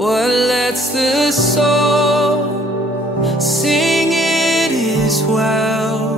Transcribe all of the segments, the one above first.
What lets the soul sing it is well.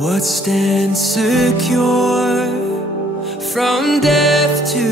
What stands secure from death to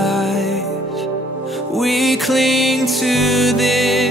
life? We cling to this.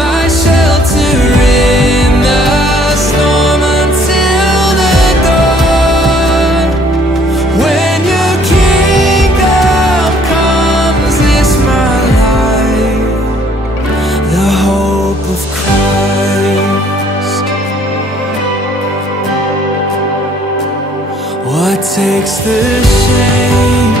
It takes the shape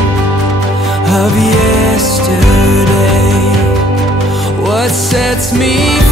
of yesterday. What sets me free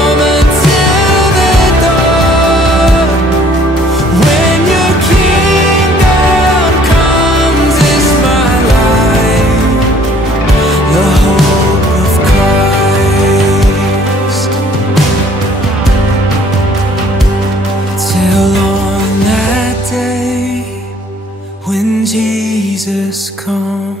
Jesus, come.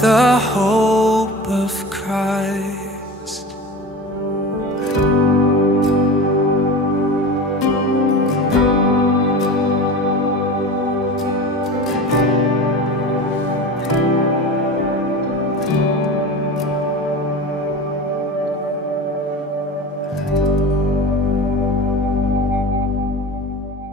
the hope of Christ.